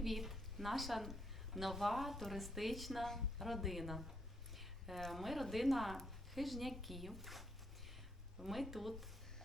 привіт! Наша нова туристична родина. Е, Ми родина хижняків. Ми тут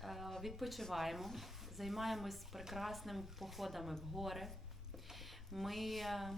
е, відпочиваємо, займаємось прекрасними походами в гори. Ми е,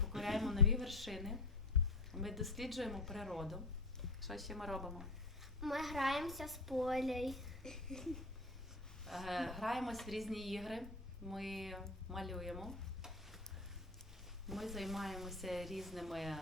покоряємо нові вершини. Ми досліджуємо природу. Що ще ми робимо? Ми граємося з полей. Граємось в різні ігри, ми малюємо, ми займаємося різними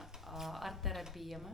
арт-терапіями,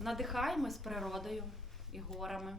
надихаємось природою і горами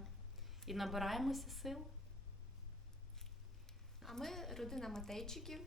і набираємося сил. А ми родина Матейчиків,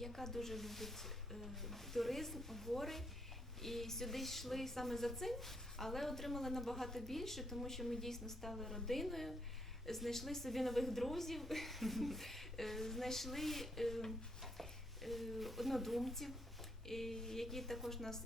яка дуже любить е, туризм, гори. І сюди йшли саме за цим, але отримали набагато більше, тому що ми дійсно стали родиною, знайшли собі нових друзів, е, знайшли е, однодумців, е, які також нас,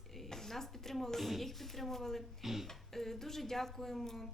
нас підтримували, ми їх підтримували. Е, Дуже дякуємо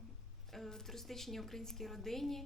е, туристичній українській родині.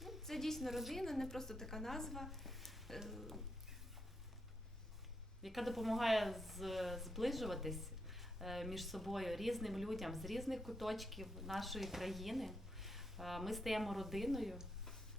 Ну, це дійсно родина, не просто така назва. Яка допомагає зближуватись між собою різним людям з різних куточків нашої країни. Ми стаємо родиною,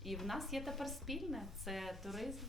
і в нас є тепер спільне це туризм,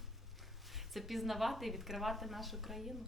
це пізнавати і відкривати нашу країну.